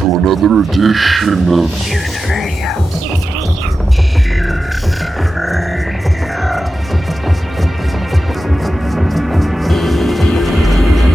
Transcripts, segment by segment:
to another edition of Youth Radio.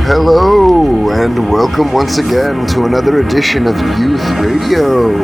Hello, and welcome once again to another edition of Youth Radio.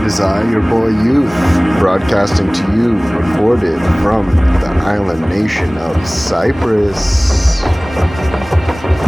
It is I, your boy Youth, broadcasting to you, recorded from the island nation of Cyprus.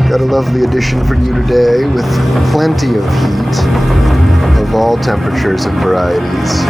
Got a lovely edition for you today with plenty of heat of all temperatures and varieties.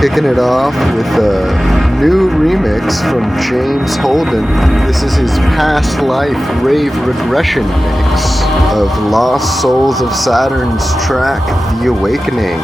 Kicking it off with a new remix from James Holden. This is his past life rave regression mix of Lost Souls of Saturn's track The Awakening.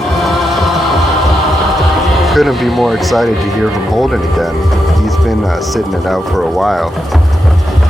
Couldn't be more excited to hear from Holden again. He's been uh, sitting it out for a while.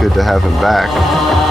Good to have him back.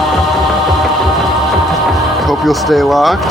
I hope you'll stay locked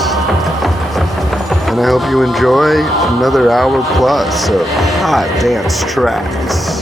and I hope you enjoy another hour plus of hot dance tracks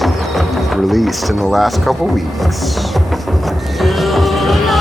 released in the last couple weeks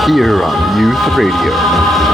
here on Youth Radio.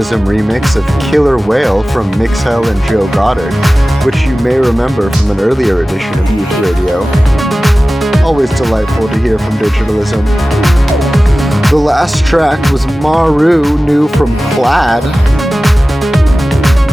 Digitalism remix of Killer Whale from Mixhell and Joe Goddard, which you may remember from an earlier edition of Youth Radio. Always delightful to hear from Digitalism. The last track was Maru, new from Plaid.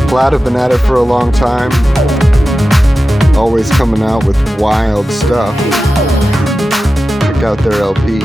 Plaid have been at it for a long time, always coming out with wild stuff. Check out their LP.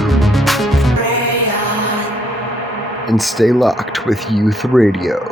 And stay locked with Youth Radio.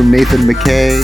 From Nathan McKay,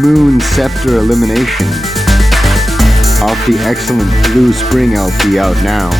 Moon Scepter Elimination, off the excellent Blue Spring LP out now.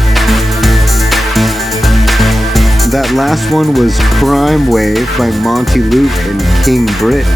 That last one was Crime Wave by Monty Luke and King Brit.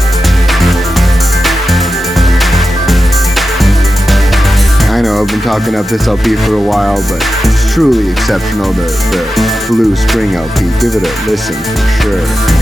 I know I've been talking up this LP for a while, but it's truly exceptional, the, the Blue Spring LP. Give it a listen for sure.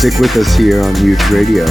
Stick with us here on Youth Radio.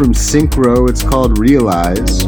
From Synkro. It's called Realize.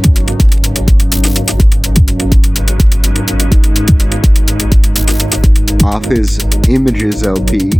Off his Images LP.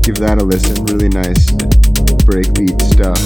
Give that a listen. Really nice breakbeat stuff.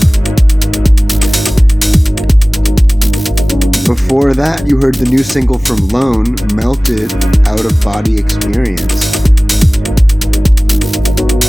Before that, you heard the new single from Lone, Melted Out of Body Experience.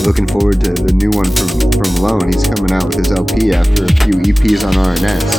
Looking forward to the new one from, from Lone. He's coming out with his LP after a few EPs on R&S.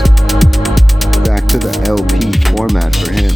Back to the LP format for him.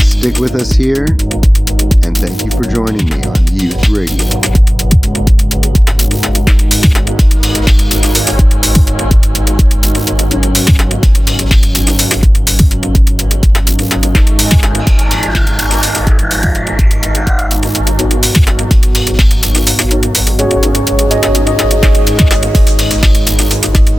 Stick with us here, and thank you for joining me on Youth Radio.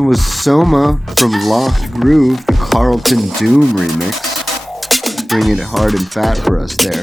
One was Soma from Loft Groove, the Carlton Doom remix. Bringing it hard and fat for us there.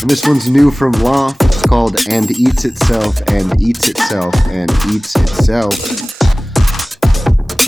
And this one's new from Loft. It's called And Eats Itself and Eats Itself and Eats Itself.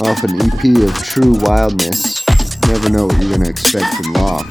Off an EP of true wildness. Never know what you're going to expect from Loft.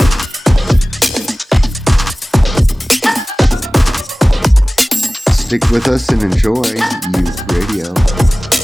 Stick with us and enjoy Youth Radio.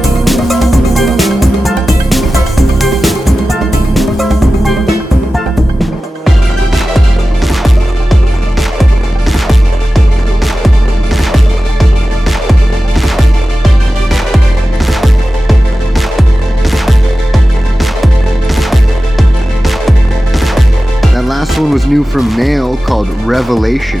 From Nail called Revelation.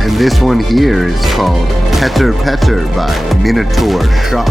And this one here is called Petter Petter by Minotaur Shock.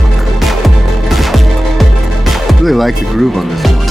Really like the groove on this one.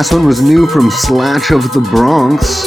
Last one was new from Slash of the Bronx.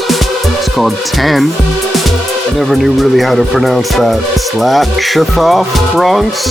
It's called 10. I never knew really how to pronounce that. Slash Slatchathoff Bronx?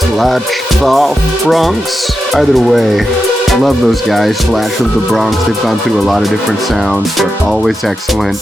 Slatchthoff Bronx? Either way, I love those guys. Slash of the Bronx. They've gone through a lot of different sounds, but always excellent.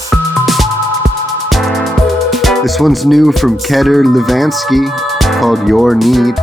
This one's new from Keter Levansky called Your Need.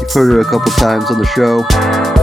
You've heard it a couple times on the show.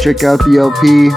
Check out the LP.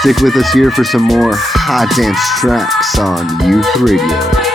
Stick with us here for some more hot dance tracks on Youth Radio.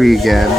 Again.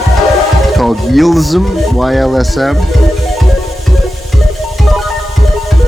It's called Yilsm, Y-L-S-M.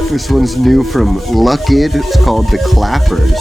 This one's new from Luckid. It's called The Clappers.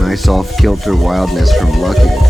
Nice off-kilter wildness from Luckid.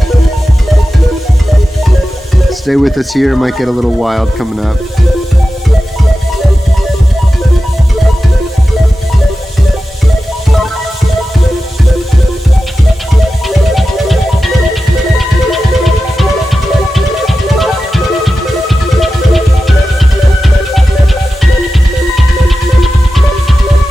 Stay with us here. Might get a little wild coming up.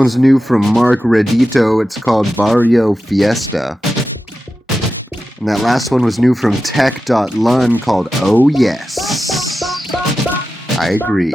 One's new from Mark Redito. It's called Barrio Fiesta. And that last one was new from Tech.Lun called Oh Yes. I agree.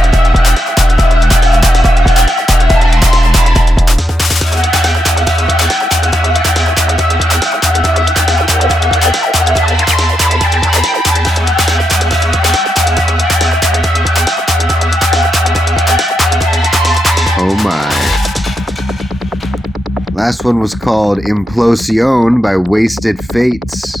One was called Implosión by Wasted Fates.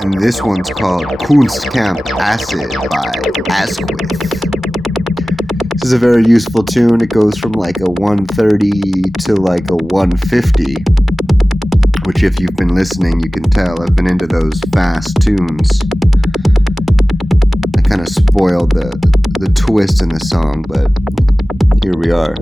And this one's called Kunstkamp Acid by Asquith. This is a very useful tune. It goes from like a 130 to like a 150. Which, if you've been listening, you can tell I've been into those fast tunes. I kind of spoiled the the twist in the song, but here we are.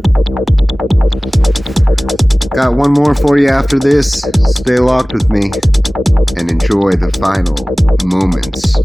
Got one more for you after this. Stay locked with me and enjoy the final moments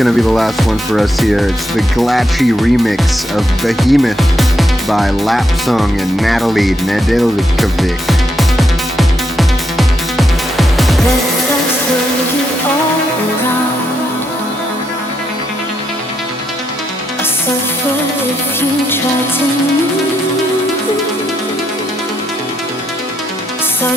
Alright, gonna be the last one for us here. It's the Glatchy remix of Behemoth by Lapsong and Natalie Nedeljkovic.